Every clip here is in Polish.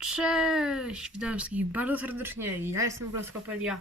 Cześć! Witam wszystkich bardzo serdecznie. Ja jestem Glaskopelia,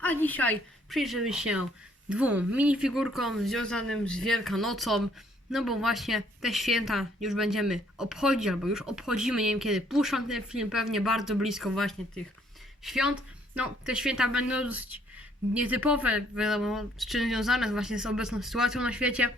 a dzisiaj przyjrzymy się dwóm minifigurkom związanym z Wielkanocą. No bo właśnie te święta już będziemy obchodzić, albo już obchodzimy, nie wiem kiedy puszczam ten film, pewnie bardzo blisko właśnie tych świąt. No, te święta będą dosyć nietypowe, wiadomo, z czym związane właśnie z obecną sytuacją na świecie.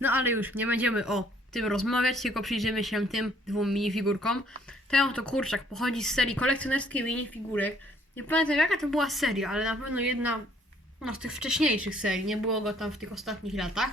No ale już nie będziemy o tym rozmawiać, tylko przyjrzymy się tym dwóm minifigurkom. Ten oto kurczak pochodzi z serii kolekcjonerskiej minifigurek. Nie pamiętam jaka to była seria, ale na pewno jedna no, z tych wcześniejszych serii. Nie było go tam w tych ostatnich latach.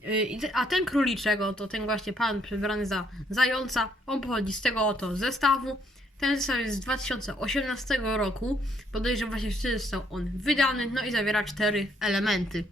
Yy, A ten króliczek, to ten właśnie pan przebrany za zająca, on pochodzi z tego oto zestawu. Ten zestaw jest z 2018 roku. Podejrzewam właśnie wtedy został on wydany, no i zawiera cztery elementy.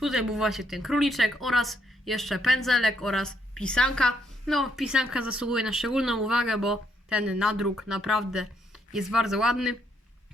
Tutaj był właśnie ten króliczek oraz jeszcze pędzelek oraz pisanka. No, pisanka zasługuje na szczególną uwagę, bo ten nadruk naprawdę jest bardzo ładny.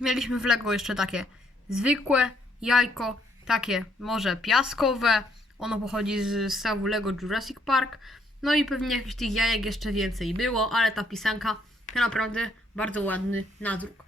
Mieliśmy w Lego jeszcze takie zwykłe jajko, takie może piaskowe. Ono pochodzi z zestawu Lego Jurassic Park. No i pewnie jakichś tych jajek jeszcze więcej było, ale ta pisanka to naprawdę bardzo ładny nadruk.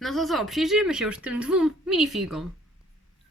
No to co, przyjrzyjmy się już tym dwóm minifigom.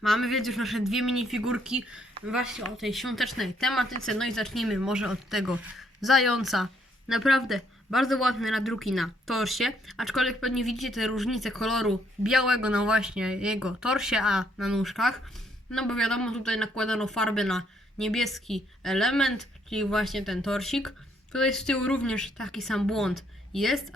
Mamy więc już nasze dwie minifigurki właśnie o tej świątecznej tematyce. No i zacznijmy może od tego zająca. Naprawdę bardzo ładne nadruki na torsie, aczkolwiek pewnie widzicie te różnice koloru białego na właśnie jego torsie, a na nóżkach. No bo wiadomo, tutaj nakładano farbę na niebieski element, czyli właśnie ten torsik. Tutaj z tyłu również taki sam błąd jest,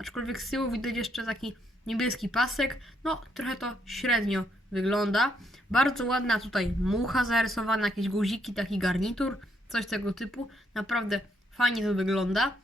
aczkolwiek z tyłu widać jeszcze taki niebieski pasek. No, trochę to średnio wygląda. Bardzo ładna tutaj mucha zarysowana, jakieś guziki, taki garnitur, coś tego typu. Naprawdę fajnie to wygląda.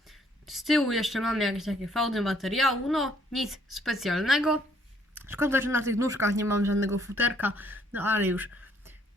Z tyłu jeszcze mamy jakieś takie fałdy materiału, no nic specjalnego. Szkoda, że na tych nóżkach nie mam żadnego futerka, no ale już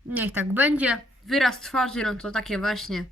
niech tak będzie. Wyraz twarzy, no to takie właśnie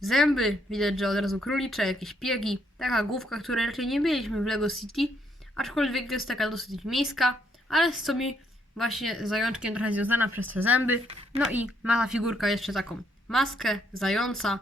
zęby, widać, że od razu królicze, jakieś piegi, taka główka, której raczej nie mieliśmy w Lego City, aczkolwiek jest taka dosyć miejska, ale z sobie właśnie zajączkiem trochę związana przez te zęby. No i ma ta figurka jeszcze taką maskę zająca.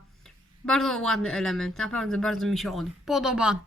Bardzo ładny element, naprawdę bardzo mi się on podoba.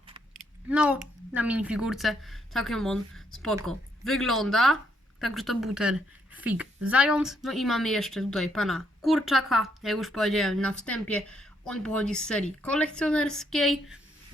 No, na minifigurce całkiem on spoko wygląda. Także to był ten fig zając. No i mamy jeszcze tutaj pana kurczaka. Jak już powiedziałem na wstępie, on pochodzi z serii kolekcjonerskiej.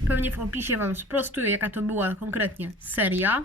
Pewnie w opisie wam sprostuję, jaka to była konkretnie seria.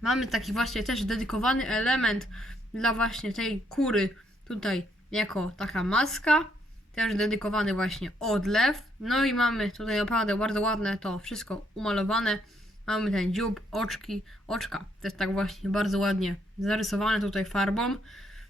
Mamy taki właśnie też dedykowany element dla właśnie tej kury tutaj jako taka maska. Też dedykowany właśnie odlew. No i mamy tutaj naprawdę bardzo ładne to wszystko umalowane. Mamy ten dziób, oczki, oczka. Też tak właśnie bardzo ładnie zarysowane tutaj farbą.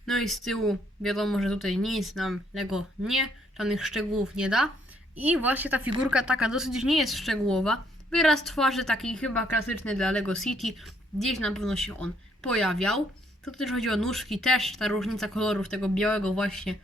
No i z tyłu wiadomo, że tutaj nic nam Lego nie, żadnych szczegółów nie da. I właśnie ta figurka taka dosyć nie jest szczegółowa. Wyraz twarzy taki chyba klasyczny dla Lego City. Gdzieś na pewno się on pojawiał. To też chodzi o nóżki, też ta różnica kolorów tego białego właśnie.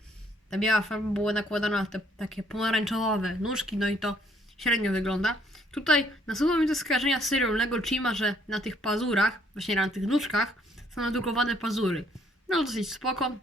Ta biała farba była nakładana na te takie pomarańczowe nóżki, no i to średnio wygląda. Tutaj nasuwa mi to skojarzenia z serią Lego Chima, że na tych pazurach, właśnie na tych nóżkach są nadrukowane pazury. No dosyć spoko,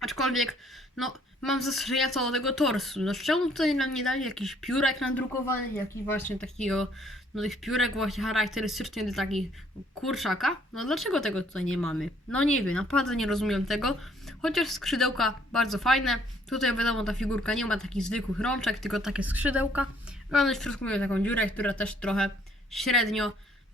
aczkolwiek no mam zastrzeżenia co do tego torsu. No czemu tutaj nam nie dali jakichś piórek nadrukowanych, jakiś właśnie takiego, no tych piórek właśnie charakterystycznie dla takich kurczaka? No dlaczego tego tutaj nie mamy? No nie wiem, naprawdę nie rozumiem tego. Chociaż skrzydełka bardzo fajne. Tutaj wiadomo ta figurka nie ma takich zwykłych rączek, tylko takie skrzydełka. One w środku mają taką dziurę, która też trochę średnio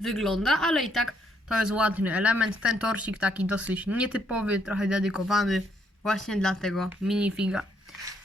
wygląda, ale i tak to jest ładny element. Ten torsik taki dosyć nietypowy, trochę dedykowany właśnie dla tego minifiga.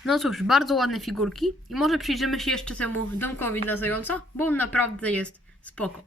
No cóż, bardzo ładne figurki i może przyjrzymy się jeszcze temu domkowi dla zająca, bo on naprawdę jest spoko.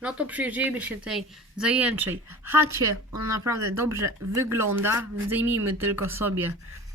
No to przyjrzyjmy się tej zajęczej chacie. Ona naprawdę dobrze wygląda. Zdejmijmy tylko sobie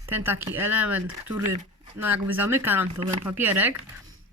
ten taki element, który no jakby zamyka nam to ten papierek.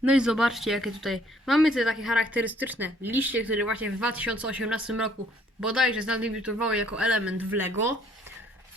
No i zobaczcie jakie tutaj mamy te takie charakterystyczne liście, które właśnie w 2018 roku bodajże zadebiutowały jako element w Lego.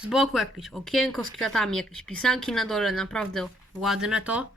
Z boku jakieś okienko z kwiatami, jakieś pisanki na dole, naprawdę ładne to.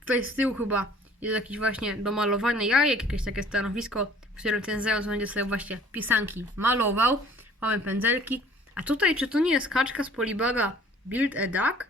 Tutaj z tyłu chyba jest jakieś właśnie do malowania jajek, jakieś takie stanowisko, w którym ten zając będzie sobie właśnie pisanki malował. Mamy pędzelki. A tutaj, czy to nie jest kaczka z Polibaga Build a Duck?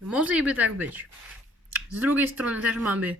Może i by tak być. Z drugiej strony też mamy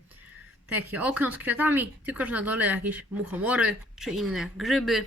takie okno z kwiatami, tylko że na dole jakieś muchomory czy inne grzyby.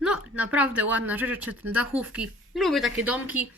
No, naprawdę ładna rzecz, czy dachówki. Lubię takie domki.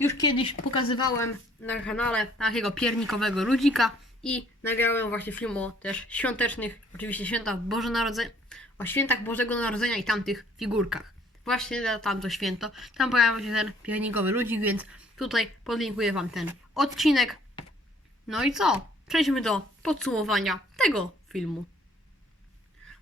Już kiedyś pokazywałem na kanale takiego piernikowego ludzika i nagrałem właśnie film o też świątecznych, oczywiście świętach Boże Narodzenia, o świętach Bożego Narodzenia i tamtych figurkach. Właśnie na tamto święto. Tam pojawił się ten piernikowy ludzik, więc tutaj podlinkuję Wam ten odcinek. No i co? Przejdźmy do podsumowania tego filmu.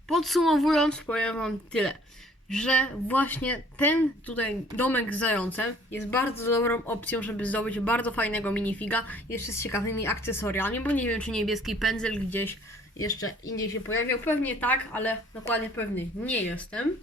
Podsumowując, powiem Wam tyle, że właśnie ten tutaj domek z zającem jest bardzo dobrą opcją, żeby zdobyć bardzo fajnego minifiga, jeszcze z ciekawymi akcesoriami, bo nie wiem, czy niebieski pędzel gdzieś jeszcze indziej się pojawiał. Pewnie tak, ale dokładnie pewny nie jestem.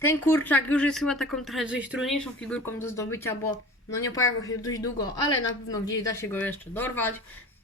Ten kurczak już jest chyba taką trochę dość trudniejszą figurką do zdobycia, bo no nie pojawił się dość długo, ale na pewno gdzieś da się go jeszcze dorwać.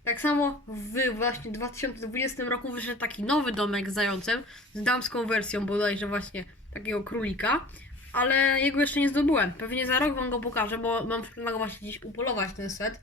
Tak samo w właśnie 2020 roku wyszedł taki nowy domek z zającem, z damską wersją bodajże właśnie takiego królika, ale jego jeszcze nie zdobyłem. Pewnie za rok wam go pokażę, bo mam w planach właśnie gdzieś upolować ten set.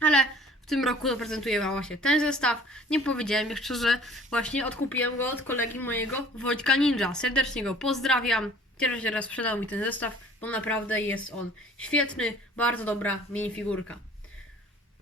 Ale w tym roku zaprezentuję wam właśnie ten zestaw. Nie powiedziałem jeszcze, że właśnie odkupiłem go od kolegi mojego Wojtka Ninja. Serdecznie go pozdrawiam. Cieszę się, że sprzedał mi ten zestaw, bo naprawdę jest on świetny, bardzo dobra minifigurka.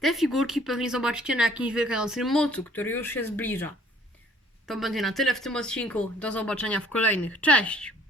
Te figurki pewnie zobaczycie na jakimś wielkanocnym mocu, który już się zbliża. To będzie na tyle w tym odcinku. Do zobaczenia w kolejnych. Cześć!